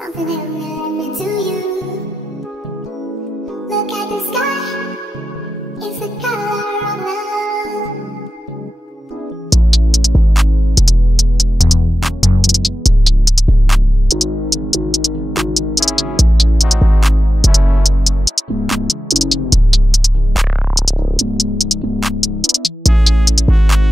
something that will really me to you. Look at the sky, it's the color.